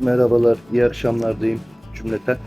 Merhabalar, iyi akşamlar diyeyim cümleten.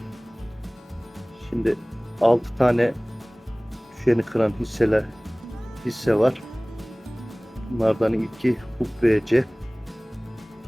Şimdi 6 tane düşeni kıran hisseler hisse var. Bunlardan ilki HUK VC.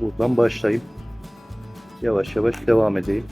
Buradan başlayayım. Yavaş yavaş devam edeyim.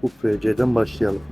HUK VC'den başlayalım.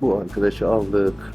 Bu arkadaşı aldık.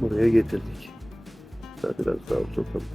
Buraya getirdik. Daha biraz daha uzatalım.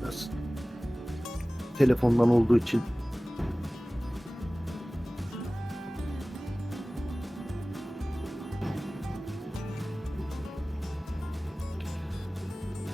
Biraz telefondan olduğu için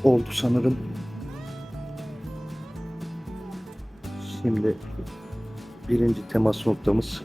oldu sanırım. Şimdi birinci temas noktamız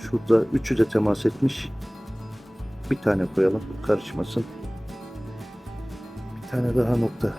şurada üçü de temas etmiş. Bir tane koyalım karışmasın. Bir tane daha nokta.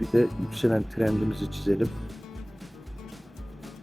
Bir de yükselen trendimizi çizelim.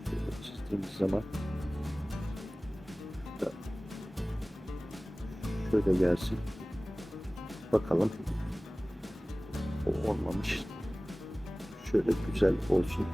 Şöyle çizdiğimiz zaman şöyle gelsin. Bakalım. O olmamış. Şöyle güzel olsun.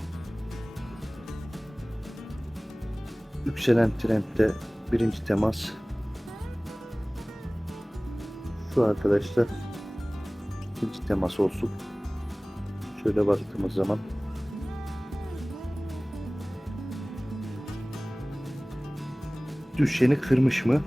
Yükselen trendde birinci temas şu arkadaşlar ikinci temas olsun. Şöyle baktığımız zaman düşeni kırmış mı?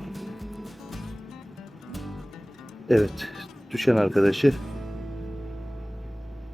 Evet, düşen arkadaşı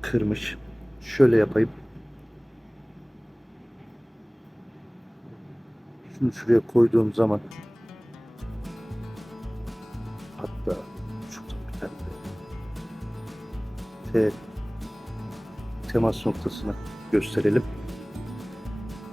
kırmış. Şöyle yapayım. Şunu şuraya koyduğum zaman de T temas noktasını gösterelim.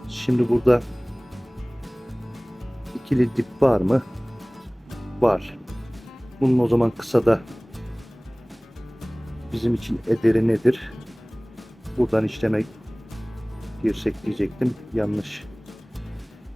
Şimdi burada ikili dip var mı? Var. Bunun o zaman kısada bizim için ederi nedir? Buradan işleme girsek diyecektim. Yanlış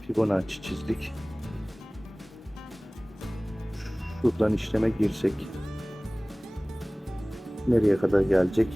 Fibonacci çizdik. Şuradan işleme girsek nereye kadar gelecek?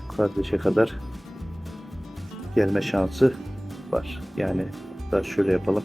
Şu kardeşe kadar gelme şansı var. Yani da şöyle yapalım.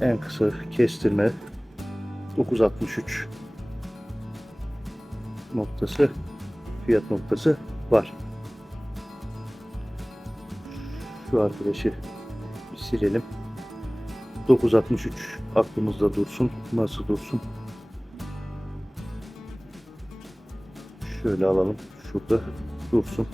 En kısa kestirme 963 noktası fiyat noktası var. Şu arkadaşı silelim. 963 aklımızda dursun. Nasıl dursun? Şöyle alalım. Şurada dursun.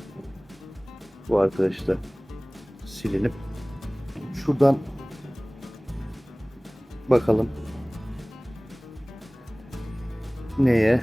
Bu arkadaşı da silelim. Şuradan bakalım neye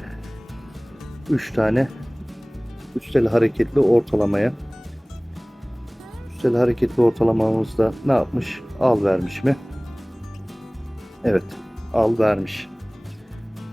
3 tane üstel hareketli ortalamaya üstel hareketli ortalamamızda ne yapmış al vermiş mi evet al vermiş.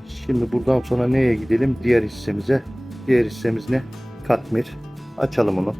Şimdi buradan sonra neye gidelim? Diğer hissemize. Diğer hissemiz ne? Katmir. Açalım onu.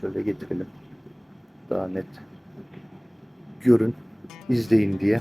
Şöyle getirelim. Daha net. Görün, izleyin diye.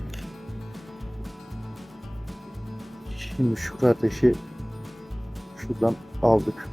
Şimdi şu kardeşi şuradan aldık.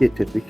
Getirdik.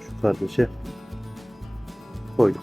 Şu kardeşe koyduk.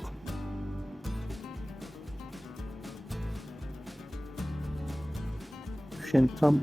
Düşeni tam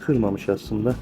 kırmamış aslında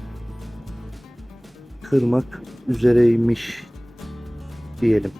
kırmak üzereymiş diyelim.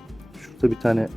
Şurada bir tane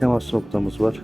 temas noktamız var.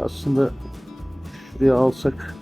Aslında şuraya alsak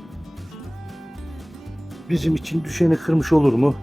bizim için düşeni kırmış olur mu?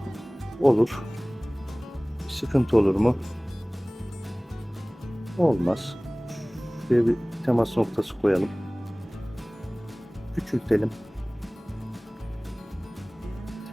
Olur. Sıkıntı olur mu? Olmaz. Şuraya bir temas noktası koyalım. Küçültelim.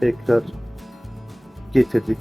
tekrar getirdik.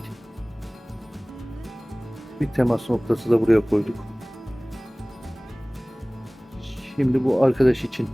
Bir temas noktası da buraya koyduk. Şimdi bu arkadaş için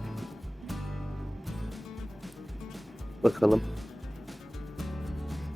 bakalım.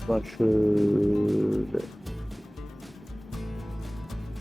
Bak şöyle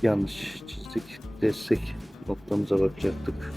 yanlış çizdik. Destek noktamıza bakacaktık.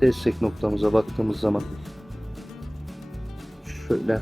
Destek noktamıza baktığımız zaman şöyle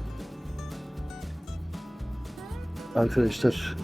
arkadaşlar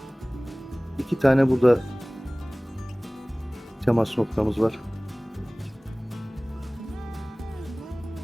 iki tane burada temas noktamız var.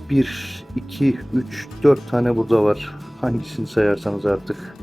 1, 2, 3, 4 tane burada var. Hangisini sayarsanız artık.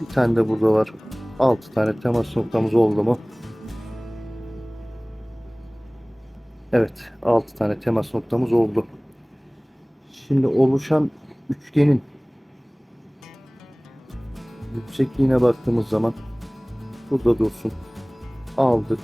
Bir tane de burada var. 6 tane temas noktamız oldu mu? Evet, 6 tane temas noktamız oldu. Şimdi oluşan üçgenin yüksekliğine baktığımız zaman burada dursun. Aldık.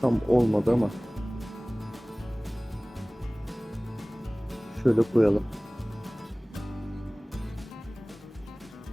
Tam olmadı ama şöyle koyalım.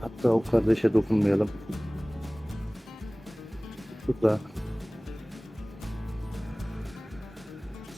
Hatta o kardeşe dokunmayalım. Şurada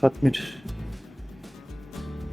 Katmir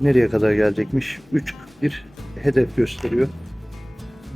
nereye kadar gelecekmiş? 3.41 hedef gösteriyor.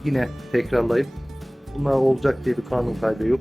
Yine tekrarlayıp bunlar olacak diye bir kanun kaydı yok.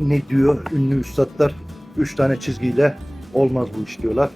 Ne diyor ünlü üstadlar? 3 tane çizgiyle olmaz bu iş diyorlar.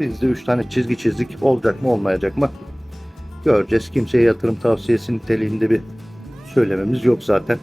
Biz de 3 tane çizgi çizdik. Olacak mı olmayacak mı? Göreceğiz. Kimseye yatırım tavsiyesi niteliğinde bir söylememiz yok zaten.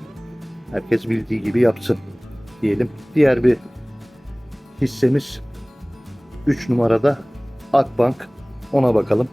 Herkes bildiği gibi yapsın diyelim. Diğer bir hissemiz 3 numarada Akbank. Ona bakalım.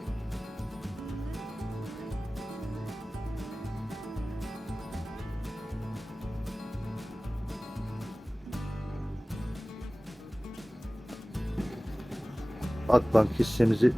Akbank hissemizi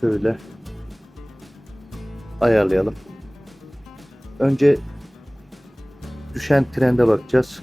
şöyle ayarlayalım. Önce düşen trende bakacağız.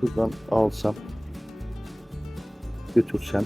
Şuradan alsam götürsem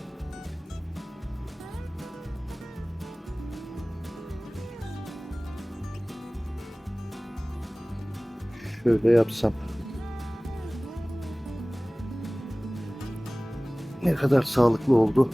şöyle yapsam ne kadar sağlıklı oldu.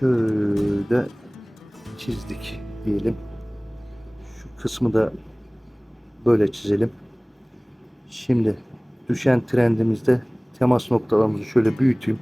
Şöyle çizdik diyelim. Şu kısmı da böyle çizelim. Şimdi düşen trendimizde temas noktalarımızı şöyle büyüteyim.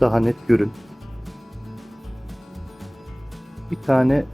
Daha net görün. Bir tane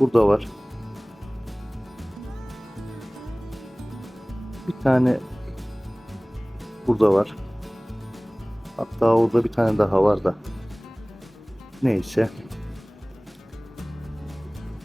burada var. Bir tane burada var. Hatta orada bir tane daha var da. Neyse.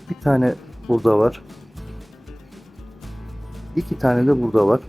Bir tane burada var. İki tane de burada var.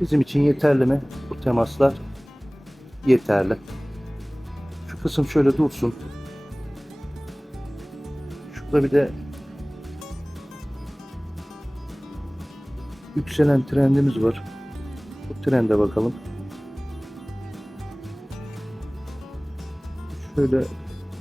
Bizim için yeterli mi? Bu temaslar yeterli. Şu kısım şöyle dursun. Şurada bir de yükselen trendimiz var bu trende bakalım. Şöyle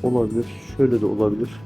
olabilir şöyle de olabilir.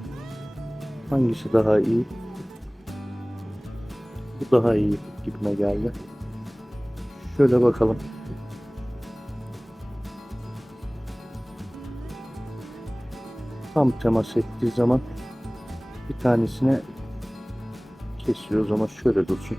Hangisi daha iyi? Bu daha iyi gibime geldi. Şöyle bakalım. Tam temas ettiği zaman bir tanesine kesiyor. O zaman şöyle dursun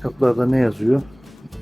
kitaplarda ne yazıyor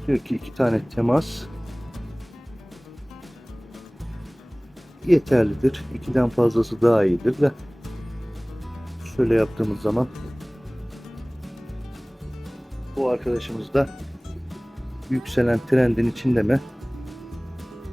diyor ki iki tane temas yeterlidir. İkiden fazlası daha iyidir de şöyle yaptığımız zaman bu arkadaşımız da yükselen trendin içinde mi?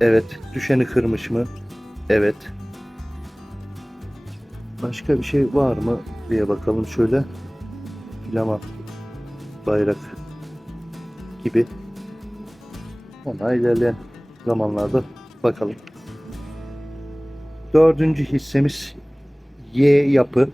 Evet. Düşeni kırmış mı? Evet. Başka bir şey var mı diye bakalım şöyle. Filama bayrak gibi. Ona ilerleyen zamanlarda bakalım. Dördüncü hissemiz Y yapı.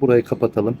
Burayı kapatalım.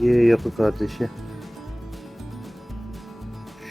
Y yapı kardeşi.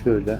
Şöyle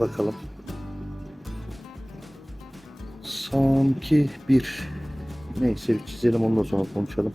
Bakalım. Sanki bir neyse bir çizelim ondan sonra konuşalım.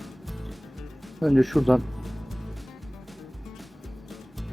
Önce şuradan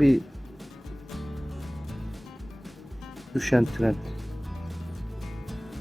bir düşen tren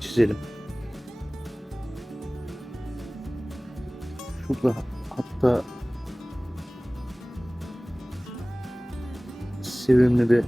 çizelim. Şurada hatta sevimli bir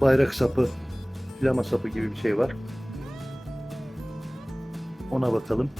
bayrak sapı, flama sapı gibi bir şey var. Ona bakalım.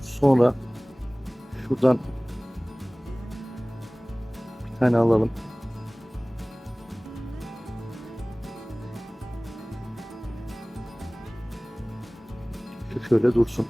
Sonra şuradan bir tane alalım. Şöyle dursun.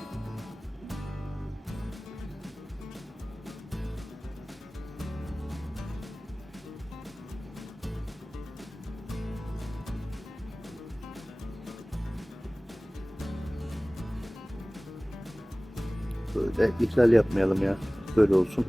Böyle ihlal yapmayalım ya. Böyle olsun.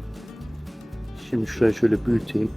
Şimdi şurayı şöyle büyüteyim.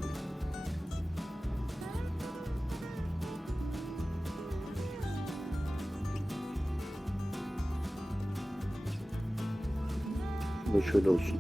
Bu şöyle olsun.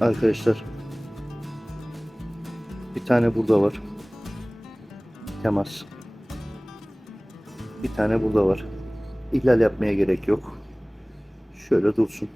Arkadaşlar bir tane burada var. Temas. Bir tane burada var. İhlal yapmaya gerek yok. Şöyle dursun.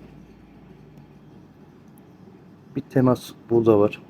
Bir temas burada var.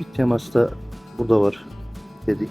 Bir temas da burada var dedik.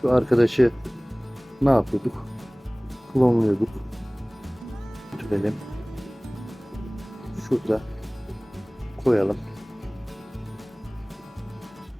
Şu arkadaşı ne yapıyorduk? Klonluyorduk. Götürelim. Şurada koyalım.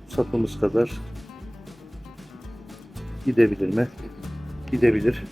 Sapımız kadar gidebilir mi? Gidebilir.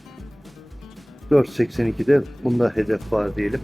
4.82'de bunda hedef var diyelim.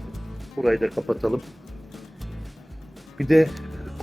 Burayı da kapatalım. Bir de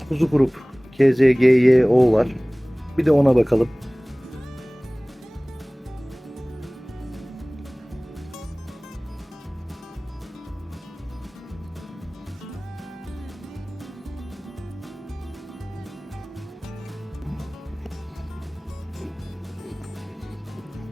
kuzu grup KZGYO var. Bir de ona bakalım.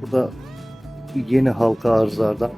Burada yeni halka arzlardan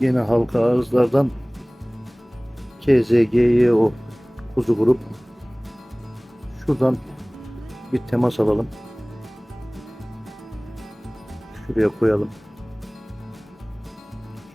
yeni halka arzlardan KZGYO kuzu grup şuradan bir temas alalım. Şuraya koyalım.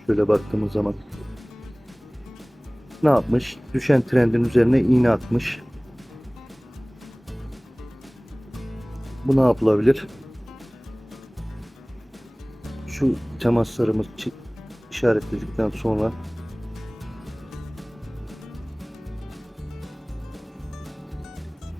Şöyle baktığımız zaman ne yapmış? Düşen trendin üzerine iğne atmış. Bu ne yapılabilir şu temaslarımız işaretledikten sonra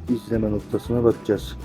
izleme noktasına bakacağız.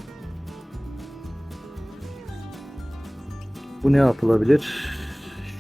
Bu ne yapılabilir?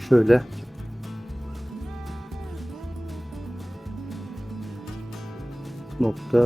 Şöyle nokta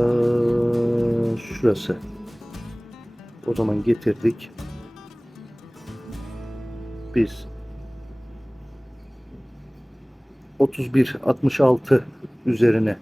şurası. O zaman getirdik. Biz 31 66 üzerine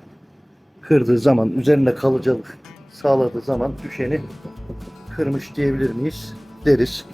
kırdığı zaman üzerinde kalıcılık sağladığı zaman düşeni kırmış diyebilir miyiz? Deriz.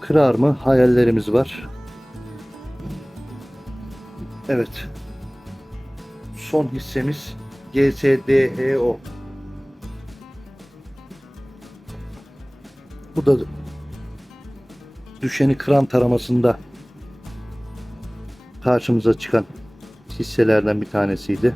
Kırar mı? Hayallerimiz var. Evet. Son hissemiz GSDEO. Bu da düşeni kıran taramasında karşımıza çıkan hisselerden bir tanesiydi.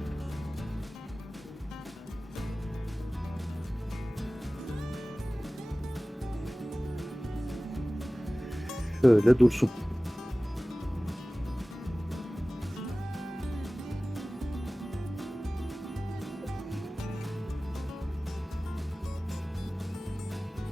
Şöyle dursun.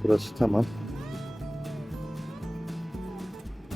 Burası tamam.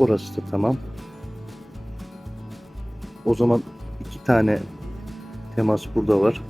Orası da tamam. O zaman iki tane temas burada var.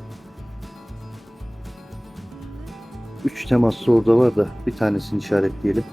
Üç temas orada var da bir tanesini işaretleyelim.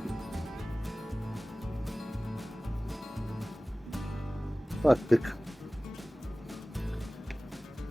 Baktık.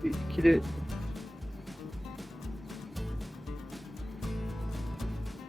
Bir ikili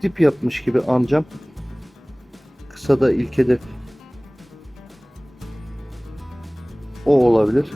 dip yapmış gibi amcam. Kısa da ilk hedef o olabilir.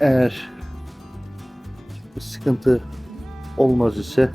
Eğer bir sıkıntı olmaz ise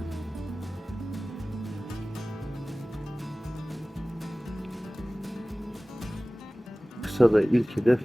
kısa da ilk hedef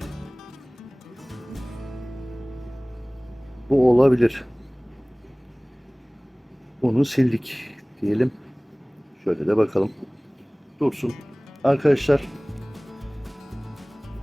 bu olabilir. Bunu sildik diyelim. Şöyle de bakalım. Dursun. Arkadaşlar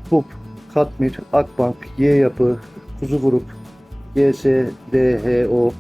HUP, Katmir, Akbank, Y Yapı, Kuzu Grup, GS, DHO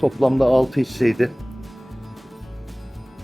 toplamda 6 hisseydi.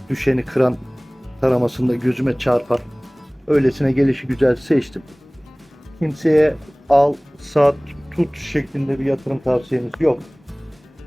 Düşeni kıran taramasında gözüme çarpan öylesine gelişi güzel seçtim. Kimseye al, sat, tut şeklinde bir yatırım tavsiyemiz yok.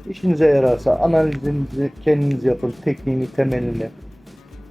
İşinize yararsa analizinizi kendiniz yapın, tekniğini, temelini.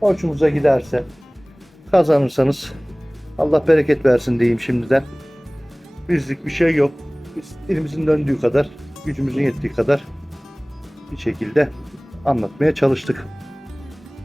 Hoşunuza giderse kazanırsanız Allah bereket versin diyeyim şimdiden. Bizlik bir şey yok. Biz elimizin döndüğü kadar, gücümüzün yettiği kadar bir şekilde anlatmaya çalıştık.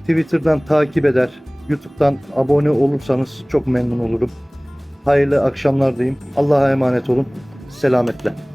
Twitter'dan takip eder, YouTube'dan abone olursanız çok memnun olurum. Hayırlı akşamlar diyeyim. Allah'a emanet olun. Selametle.